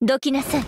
どきなさい。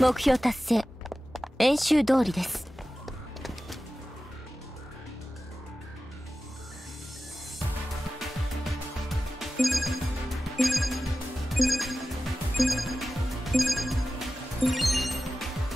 目標達成。演習通りです。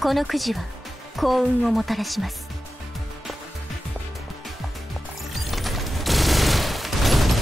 このくじは幸運をもたらします。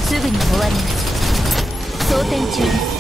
すぐに終わります。装填中です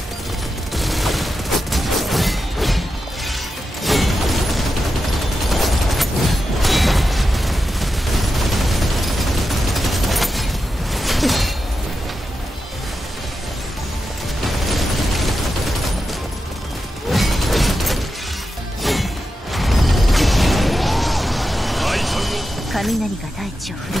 雷が大地を震わ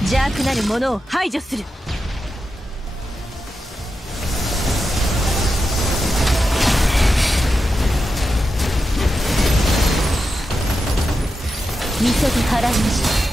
せ邪悪なる者を排除する。みそぎ払いました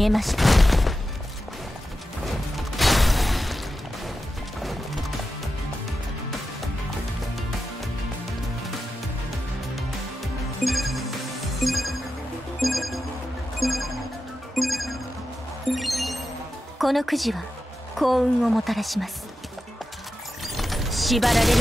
見えました。このくじは幸運をもたらします。縛られるがいい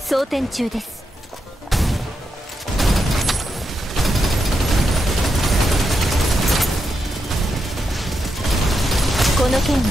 装填中です。この件はもう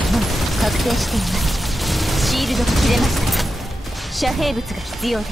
確定していますシールドが切れました遮蔽物が必要です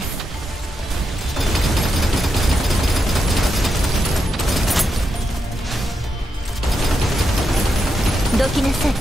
どきなさい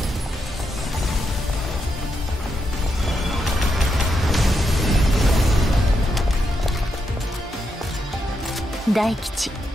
大吉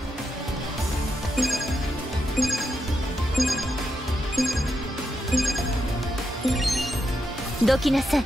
どきなさい。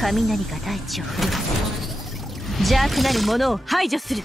雷が大地を震わせ邪悪なるものを排除する。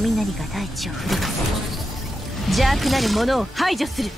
雷が大地を震わせ邪悪なる者を排除する。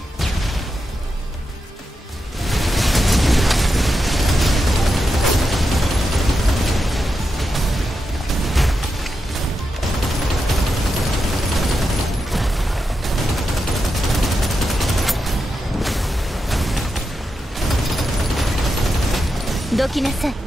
どきなさい。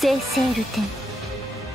聖セール天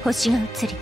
星が移り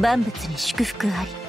万物に祝福あり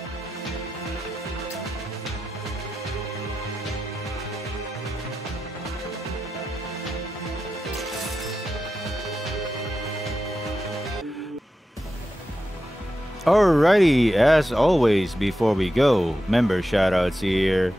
Alrighty, as always, before we go, member shoutouts here.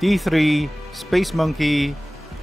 D3, Space Monkey,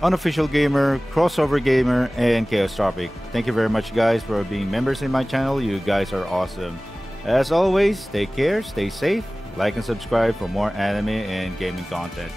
Unofficial Gamer, Crossover Gamer, and Chaos Topic. Thank you very much, guys, for being members in my channel. You guys are awesome. As always, take care, stay safe, like and subscribe for more anime and gaming content.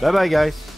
Bye bye, guys.